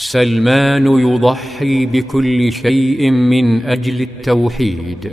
سلمان يضحي بكل شيء من أجل التوحيد.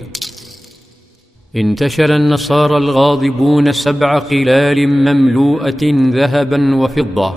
انتشر النصارى الغاضبون سبع قلال مملوءة ذهبا وفضة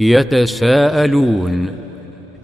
يتساءلون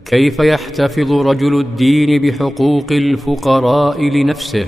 كيف يحتفظ رجل الدين بحقوق الفقراء لنفسه؟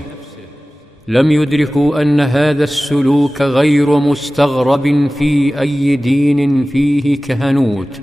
لم يدركوا أن هذا السلوك غير مستغرب في أي دين فيه كهنوت.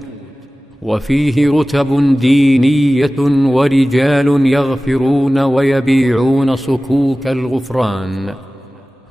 وفيه رتب دينية ورجال يغفرون ويبيعون صكوك الغفران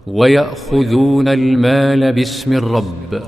ويأخذون المال باسم الرب.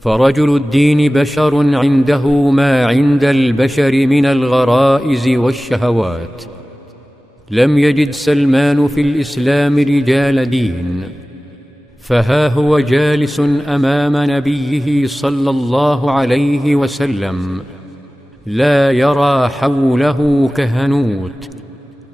فرجل الدين بشر عنده ما عند البشر من الغرائز والشهوات. لم يجد سلمان في الإسلام رجال دين. فها هو جالس امام نبيه صلى الله عليه وسلم لا يرى حوله كهنوت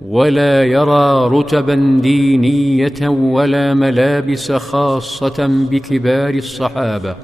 ولا يرى رتبا دينيه ولا ملابس خاصه بكبار الصحابه.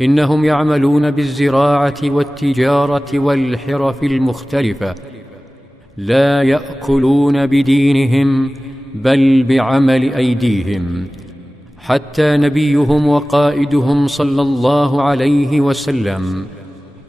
انهم يعملون بالزراعه والتجاره والحرف المختلفه. لا ياكلون بدينهم بل بعمل ايديهم. حتى نبيهم وقائدهم صلى الله عليه وسلم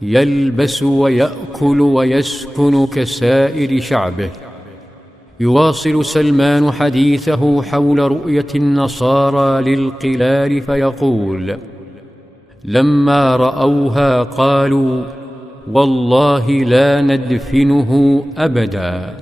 يلبس ويأكل ويسكن كسائر شعبه. يواصل سلمان حديثه حول رؤية النصارى للقلال فيقول لما رأوها قالوا والله لا ندفنه أبدا.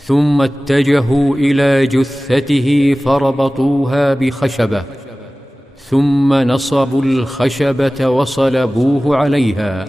ثم اتجهوا إلى جثته فربطوها بخشبة ثم نصبوا الخشبة وصلبوه عليها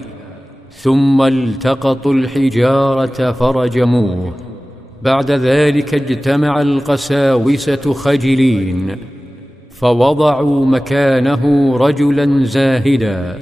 ثم التقطوا الحجارة فرجموه. بعد ذلك اجتمع القساوسة خجلين فوضعوا مكانه رجلا زاهدا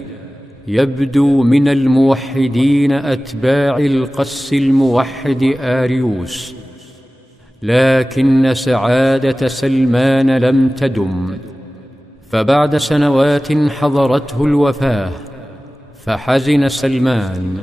يبدو من الموحدين أتباع القس الموحد آريوس. لكن سعادة سلمان لم تدم فبعد سنوات حضرته الوفاة فحزن سلمان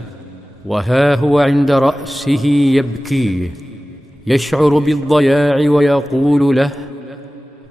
وها هو عند رأسه يبكيه يشعر بالضياع ويقول له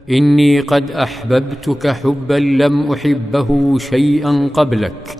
إني قد أحببتك حبا لم أحبه شيئا قبلك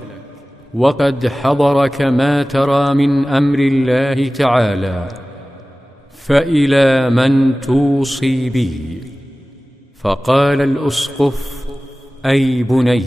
وقد حضرك ما ترى من أمر الله تعالى. فإلى من توصي بي. فقال الأسقف أي بني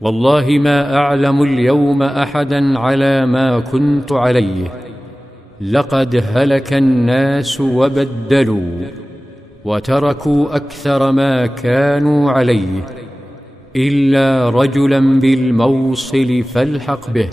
والله ما أعلم اليوم أحدا على ما كنت عليه. لقد هلك الناس وبدلوا وتركوا أكثر ما كانوا عليه إلا رجلا بالموصل فالحق به.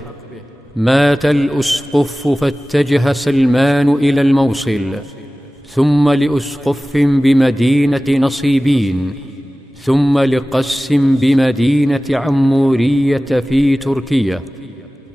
مات الأسقف فاتجه سلمان إلى الموصل ثم لأسقف بمدينة نصيبين ثم لقس بمدينة عمورية في تركيا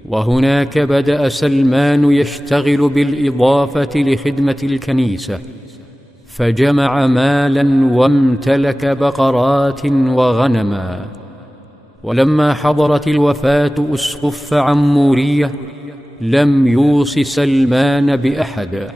وهناك بدأ سلمان يشتغل بالإضافة لخدمة الكنيسة فجمع مالا وامتلك بقرات وغنما. ولما حضرت الوفاة أسقف عموريه لم يوص سلمان بأحد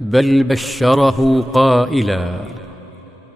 بل بشره قائلا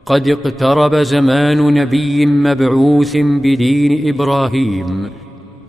قد اقترب زمان نبي مبعوث بدين إبراهيم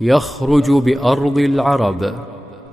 يخرج بأرض العرب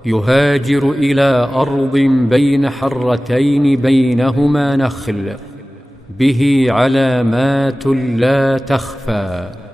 يهاجر إلى أرض بين حرتين بينهما نخل به علامات لا تخفى.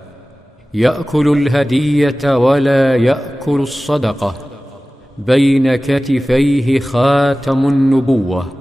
يأكل الهدية ولا يأكل الصدقة بين كتفيه خاتم النبوة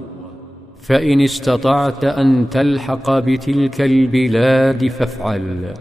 فإن استطعت أن تلحق بتلك البلاد فافعل.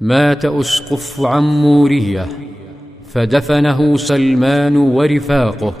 مات اسقف عموريه فدفنه سلمان ورفاقه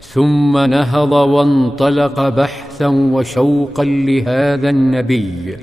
ثم نهض وانطلق بحثا وشوقا لهذا النبي.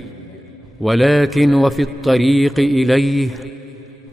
ولكن وفي الطريق إليه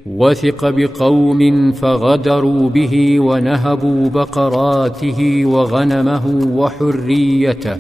وثق بقوم فغدروا به ونهبوا بقراته وغنمه وحريته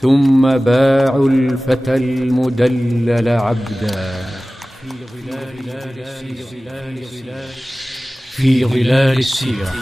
ثم باعوا الفتى المدلل عبدا. في ظلال السيرة.